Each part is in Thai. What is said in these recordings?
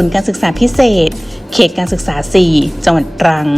ศูนย์การศึกษาพิเศษ เขตการศึกษา 4 จังหวัดตรัง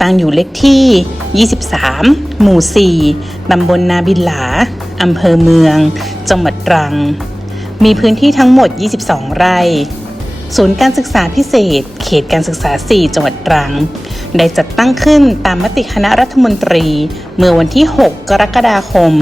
ตั้งอยู่เลขที่ 23 หมู่ 4 ตำบลนาบินหลา อำเภอเมือง จังหวัดตรัง มีพื้นที่ทั้งหมด 22 ไร่ ศูนย์การศึกษาพิเศษ เขตการศึกษา 4 จังหวัดตรัง ได้จัดตั้งขึ้นตามมติคณะรัฐมนตรี เมื่อวันที่ 6 กรกฎาคม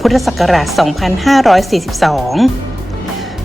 พุทธศักราช 2542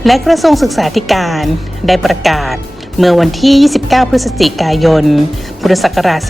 และกระทรวงศึกษาธิการได้ประกาศเมื่อวันที่ 29 พฤศจิกายน พุทธศักราช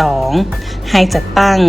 2542 ให้จัดตั้ง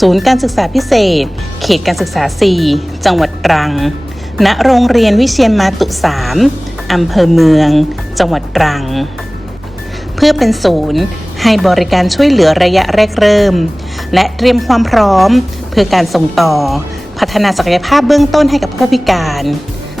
ศูนย์การศึกษาพิเศษ เขตการศึกษา 4 จังหวัดตรัง ณ โรงเรียนวิเชียนมาตุ 3 อำเภอเมือง จังหวัดตรัง เพื่อเป็นศูนย์ให้บริการช่วยเหลือระยะแรกเริ่ม และเตรียมความพร้อมเพื่อการส่งต่อ พัฒนาศักยภาพเบื้องต้นให้กับผู้พิการ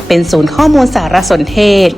เป็นศูนย์ข้อมูลสารสนเทศ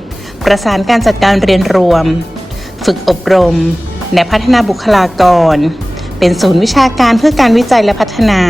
ประสานการจัดการเรียนรวม ฝึกอบรม และพัฒนาบุคลากร เป็นศูนย์วิชาการเพื่อการวิจัยและพัฒนา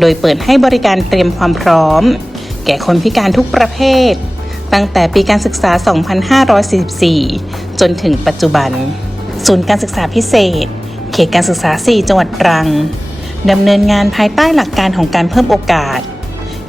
โดยเปิดให้บริการเตรียมความพร้อม แก่คนพิการทุกประเภท ตั้งแต่ปีการศึกษา 2544 จนถึงปัจจุบัน ศูนย์การศึกษาพิเศษ เขตการศึกษา 4 จังหวัดตรังดำเนินงานภายใต้หลักการของการเพิ่มโอกาส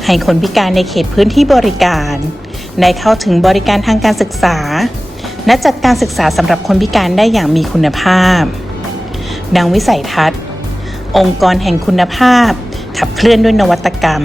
ให้คนพิการในเขตพื้นที่บริการ ได้เข้าถึงบริการทางการศึกษา และจัดการศึกษาสำหรับคนพิการได้อย่างมีคุณภาพ ดังวิสัยทัศน์ องค์กรแห่งคุณภาพ ขับเคลื่อนด้วยนวัตกรรม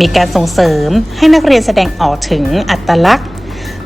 มีการส่งเสริมให้นักเรียนแสดงออกถึงอัตลักษณ์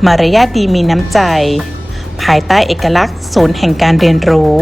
มารยาทดีมีน้ำใจ ภายใต้เอกลักษณ์ ศูนย์แห่งการเรียนรู้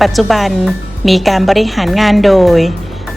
ปัจจุบันมีการบริหารงานโดย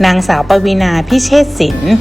นางสาวปวีนาพิเชษศิลป์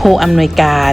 ผู้อำนวยการ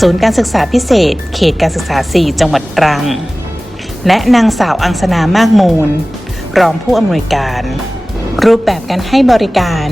ศูนย์การศึกษาพิเศษ เขตการศึกษา 4 จังหวัดตรัง และนางสาวอังสนามากมูล รองผู้อำนวยการ รูปแบบการให้บริการ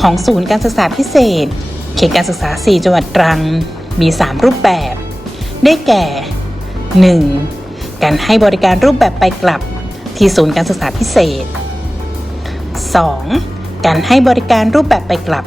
ของศูนย์การศึกษาพิเศษ เขตการศึกษา 4 จังหวัดตรัง มี 3 รูปแบบ ได้แก่ 1. การให้บริการรูปแบบไปกลับที่ศูนย์การศึกษาพิเศษ 2. การให้บริการรูปแบบไปกลับ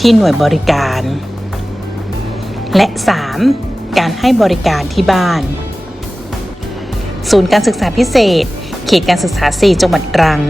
ที่หน่วยบริการ และ 3. การให้บริการที่บ้าน ศูนย์การศึกษาพิเศษ เขตการศึกษา 4 จังหวัดตรัง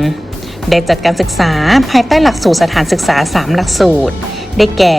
ได้จัดการศึกษาภายใต้หลักสูตรสถานศึกษา 3 หลักสูตร ได้แก่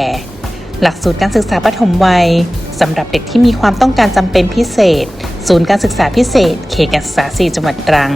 หลักสูตรการศึกษาปฐมวัยสำหรับเด็กที่มีความต้องการจำเป็นพิเศษ ศูนย์การศึกษาพิเศษ เขตการศึกษา 4 จังหวัดตรัง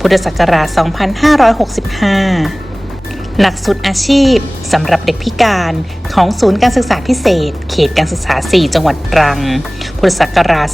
พุทธศักราช 2565 หลักสูตรอาชีพสำหรับเด็กพิการของศูนย์การศึกษาพิเศษ เขตการศึกษา 4 จังหวัดตรัง พุทธศักราช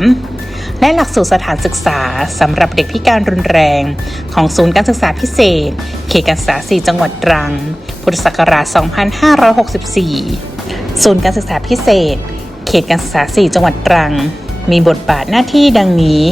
2563 และหลักสูตรสถานศึกษาสำหรับเด็กพิการรุนแรง ของศูนย์การศึกษาพิเศษ เขตการศึกษา 4 จังหวัดตรัง พุทธศักราช 2564 ศูนย์การศึกษาพิเศษ เขตการศึกษา 4 จังหวัดตรัง มีบทบาทหน้าที่ดังนี้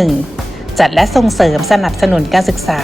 1. จัดและส่งเสริมสนับสนุนการศึกษา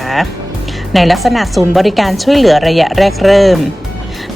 ในลักษณะศูนย์บริการช่วยเหลือระยะแรกเริ่ม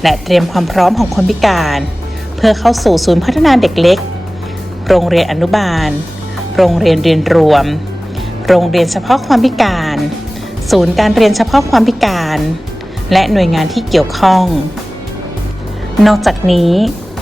และเตรียมความพร้อมของคนพิการ เพื่อเข้าสู่ศูนย์พัฒนาเด็กเล็ก โรงเรียนอนุบาล โรงเรียนเรียนรวม โรงเรียนเฉพาะความพิการ ศูนย์การเรียนเฉพาะความพิการ และหน่วยงานที่เกี่ยวข้อง นอกจากนี้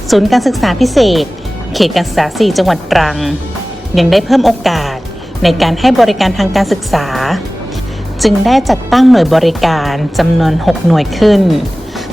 ศูนย์การศึกษาพิเศษ เขตการศึกษา 4 จังหวัดตรัง ยังได้เพิ่มโอกาสในการให้บริการทางการศึกษา จึงได้จัดตั้งหน่วยบริการจำนวน 6 หน่วยขึ้น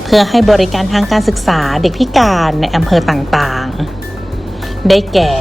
เพื่อให้บริการทางการศึกษาเด็กพิการในอำเภอต่างๆ ได้แก่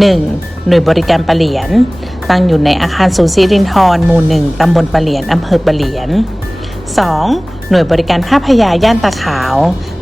1. หน่วยบริการปะเหลียน ตั้งอยู่ในอาคารศูนย์ศิรินทรหมู่หนึ่งตำบลปะเหลียนอำเภอปะเหลียน 2. หน่วยบริการท่าพยาย่านตาขาว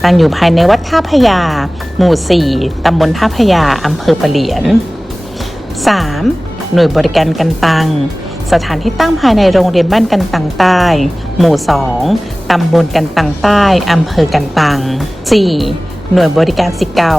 ตั้งอยู่ภายในวัดท่าพยา หมู่ 4 ตำบลท่าพยาอำเภอปะเหลียน 3. หน่วยบริการกันตัง สถานที่ตั้งภายในโรงเรียนบ้านกันตังใต้ หมู่ 2 ตำบลกันตังใต้ อำเภอกันตัง 4. หน่วยบริการสิเกา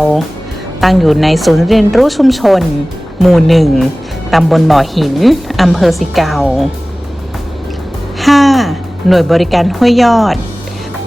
ตั้งอยู่ในศูนย์เรียนรู้ชุมชน หมู่ 1 ตำบลบ่อหิน อำเภอสิเกา 5. หน่วยบริการห้วยยอด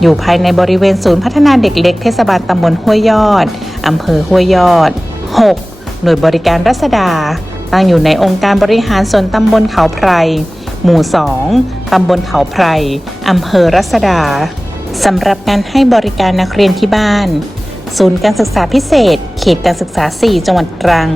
อยู่ภายในบริเวณศูนย์พัฒนาเด็กเล็กเทศบาลตำบลห้วยยอด อำเภอห้วยยอด 6. หน่วยบริการรัศดา ตั้งอยู่ในองค์การบริหารส่วนตำบลเขาไพร หมู่ 2 ตำบลเขาไพร อำเภอรัศดา สำหรับการให้บริการนักเรียนที่บ้าน ศูนย์การศึกษาพิเศษ เขตการศึกษา 4 จังหวัดตรัง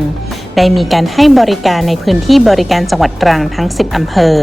ได้มีการให้บริการในพื้นที่บริการจังหวัดตรังทั้ง 10 อำเภอ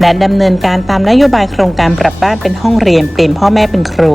และดำเนินการตามนโยบายโครงการปรับบ้านเป็นห้องเรียนเปลี่ยนพ่อแม่เป็นครู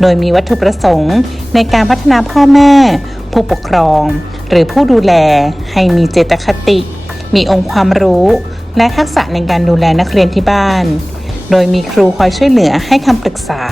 โดยมีวัตถุประสงค์ในการพัฒนาพ่อแม่ ผู้ปกครอง หรือผู้ดูแลให้มีเจตคติ มีองค์ความรู้ และทักษะในการดูแลนักเรียนที่บ้าน โดยมีครูคอยช่วยเหลือให้คำปรึกษา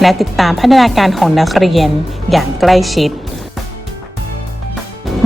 และติดตามพัฒนาการของนักเรียนอย่างใกล้ชิด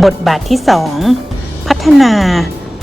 บทบาทที่ 2 พัฒนา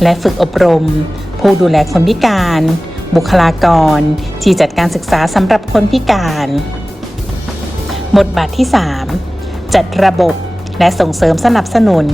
และฝึกอบรม ผู้ดูแลคนพิการ บุคลากร ที่จัดการศึกษาสำหรับคนพิการ บทบาทที่ 3 จัดระบบ และส่งเสริมสนับสนุน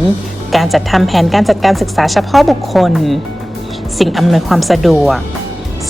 การจัดทำแผนการจัดการศึกษาเฉพาะบุคคล สิ่งอำนวยความสะดวก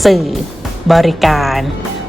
สื่อ บริการ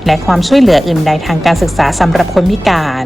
และความช่วยเหลืออื่นใดทางการศึกษาสำหรับคนพิการ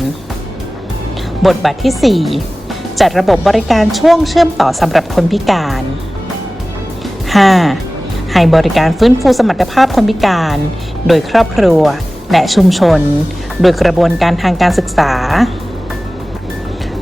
บทบาทที่ 4 จัดระบบบริการช่วงเชื่อมต่อสำหรับคนพิการ 5. ให้บริการฟื้นฟูสมรรถภาพคนพิการ โดยครอบครัวและชุมชน โดยกระบวนการทางการศึกษา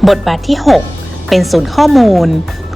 บทบาทที่ 6 เป็นศูนย์ข้อมูล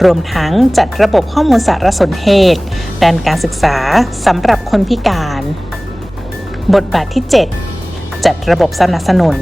รวมทั้งจัดระบบข้อมูลสารสนเทศ ด้านการศึกษาสำหรับคนพิการ บทบาทที่ 7 จัดระบบสนับสนุน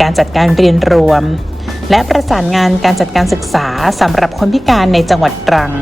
การจัดการเรียนรวม และประสานงานการจัดการศึกษาสำหรับคนพิการในจังหวัดตรัง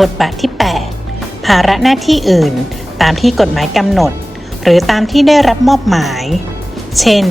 บทบาทที่ 8 ภาระหน้าที่อื่น ตามที่กฎหมายกำหนด หรือตามที่ได้รับมอบหมาย เช่น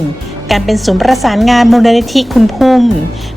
การเป็นศูนย์ประสานงานมูลนิธิคุณพุ่ม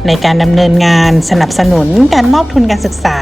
ในการดำเนินงานสนับสนุนการมอบทุนการศึกษา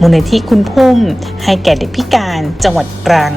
มูลนิธิคุณพุ่ม ให้แก่เด็กพิการจังหวัดตรัง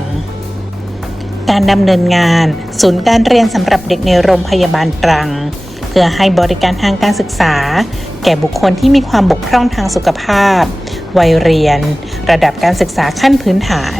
การดำเนินงาน ศูนย์การเรียนสำหรับเด็กในโรงพยาบาลตรัง เพื่อให้บริการทางการศึกษา แก่บุคคลที่มีความบกพร่องทางสุขภาพ วัยเรียน ระดับการศึกษาขั้นพื้นฐาน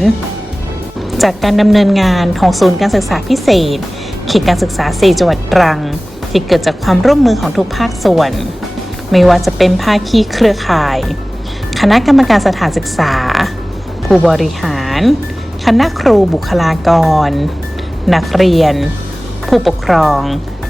จากการดำเนินงานของศูนย์การศึกษาพิเศษ ขตการศึกษา 4 จังหวัดตรัง ที่เกิดจากความร่วมมือของทุกภาคส่วน ไม่ว่าจะเป็นภาคีเครือข่าย คณะกรรมการสถานศึกษา ผู้บริหาร คณะครูบุคลากร นักเรียน ผู้ปกครอง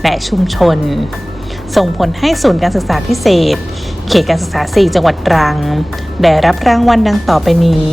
และชุมชน ส่งผลให้ศูนย์การศึกษาพิเศษ เขตการศึกษา 4 จังหวัดตรัง ได้รับรางวัลดังต่อไปนี้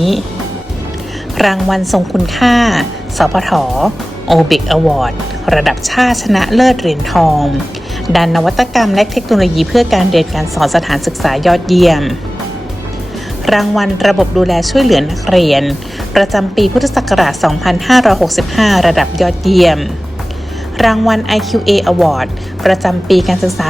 รางวัลทรงคุณค่า สพท โอบิกอวอร์ดระดับชาติชนะเลิศเหรียญทอง ด้านนวัตกรรมและเทคโนโลยีเพื่อการเรียนการสอนสถานศึกษายอดเยี่ยม รางวัลระบบดูแลช่วยเหลือนักเรียน ประจำปีพุทธศักราช 2565 ระดับยอดเยี่ยม รางวัล IQA Award ประจำปีการศึกษา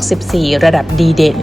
2564 ระดับดีเด่น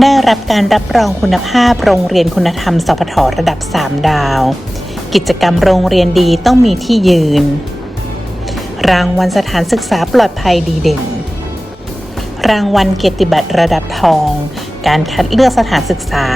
ได้รับการรับรองคุณภาพโรงเรียนคุณธรรมสพทระดับ 3 ดาว กิจกรรมโรงเรียนดีต้องมีที่ยืน รางวัลสถานศึกษาปลอดภัยดีเด่น รางวัลเกียรติบัตรระดับทอง การคัดเลือกสถานศึกษา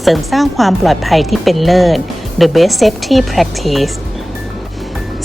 เสริมสร้างความปลอดภัยที่เป็นเลิศ The Best Safety Practice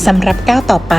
สำหรับก้าวต่อไป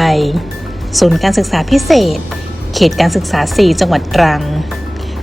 ศูนย์การศึกษาพิเศษ เขตการศึกษา 4 จังหวัดตรัง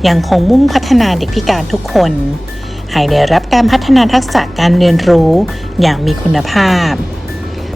ยังคงมุ่งพัฒนาเด็กพิการทุกคน ให้ได้รับการพัฒนาทักษะการเรียนรู้อย่างมีคุณภาพ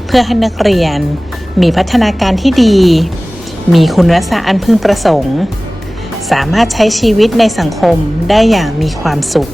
เพื่อให้นักเรียนมีพัฒนาการที่ดี มีคุณลักษณะอันพึงประสงค์ สามารถใช้ชีวิตในสังคมได้อย่างมีความสุข